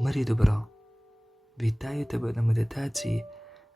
Марі добро, вітаю тебе на медитації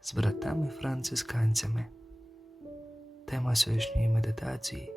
з братами-францисканцями. Тема сьогоднішньої медитації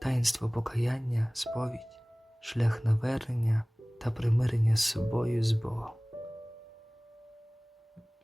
таїнство покаяння, сповідь, шлях навернення та примирення з собою з Богом.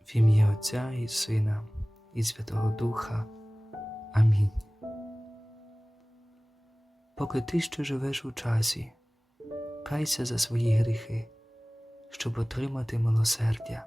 В ім'я Отця і Сина і Святого Духа. Амінь. Поки ти ще живеш у часі, кайся за свої гріхи, щоб отримати милосердя.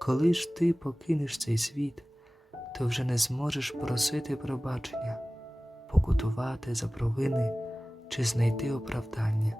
Коли ж ти покинеш цей світ, то вже не зможеш просити пробачення, покутувати за провини чи знайти оправдання.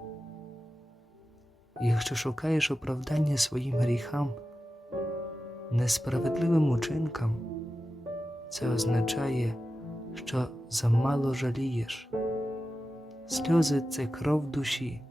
Якщо шукаєш оправдання своїм гріхам, несправедливим учинкам, це означає, що замало жалієш. Сльози це кров душі,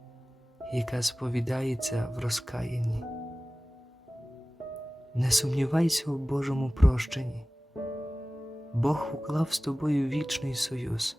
яка сповідається в розкаянні. Не сумнівайся у Божому прощенні. Бог уклав з тобою вічний союз.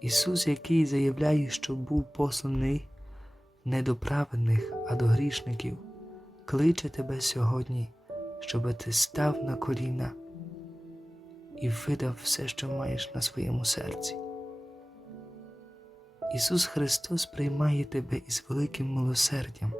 Ісус, який заявляє, що був посланий не до праведних, а до грішників, кличе тебе сьогодні, щоб ти став на коліна і видав все, що маєш на своєму серці. Ісус Христос приймає тебе із великим милосердям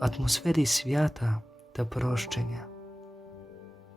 в атмосфері свята та прощення.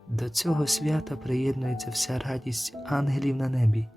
До цього свята приєднується вся радість ангелів на небі.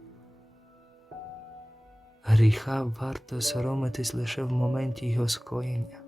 Гріха варто соромитись лише в моменті його скоєння.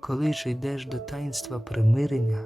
Коли ж йдеш до таїнства примирення,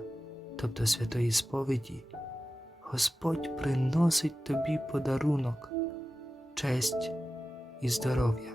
тобто святої сповіді, Господь приносить тобі подарунок, честь і здоров'я,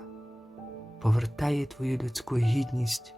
повертає твою людську гідність.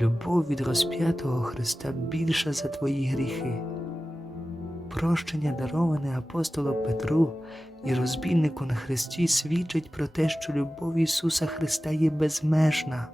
Любов від розп'ятого Христа більша за твої гріхи. Прощення, дароване апостолу Петру і розбійнику на Христі, свідчить про те, що любов Ісуса Христа є безмежна,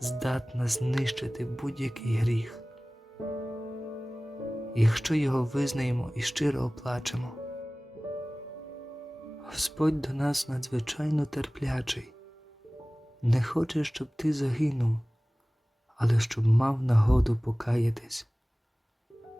здатна знищити будь-який гріх. Якщо його визнаємо і щиро оплачемо. Господь до нас надзвичайно терплячий, не хоче, щоб ти загинув, але щоб мав нагоду покаятись.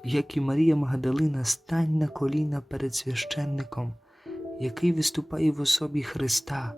Як і Марія Магдалина, стань на коліна перед священником, який виступає в особі Христа,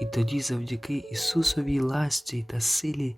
і тоді завдяки Ісусовій ласці та силі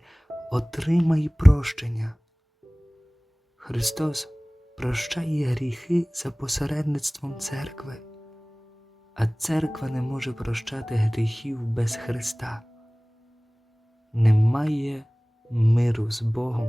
отримай прощення. Христос прощає гріхи за посередництвом церкви, а церква не може прощати гріхів без Христа. Немає миру з Богом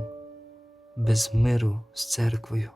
без миру з церквою.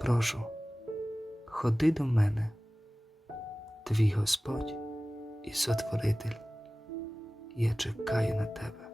Прошу, ходи до мене, твій Господь і Сотворитель. Я чекаю на тебе.